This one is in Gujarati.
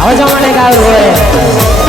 આવા જમાને ગાયું હોય.